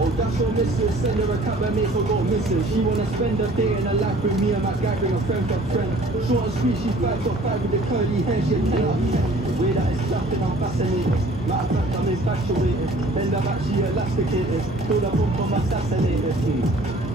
Oh, that's your missus. Send her a cab and make her go missing. She wanna spend a day in her life with me and my guy, bring a friend for friend. Short and sweet, she five foot five with the curly hair, she a 10 out of 10. The way that it's something I'm fascinated. Matter of fact, I'm infatuated. Then I'm actually elasticated. Feel the pump, I'm assassinated.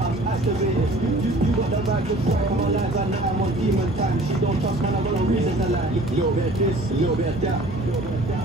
I'm activated. You, you, you got the right to try. I'm alive now, I'm on demon time. She don't trust man, I got no reason to lie. Little bit of this, little bit of that.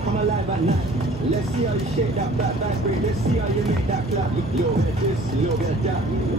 I'm alive at night. Let's see how you shake that back vibrate. Let's see how you make that clap. Little bit of this, little bit of that.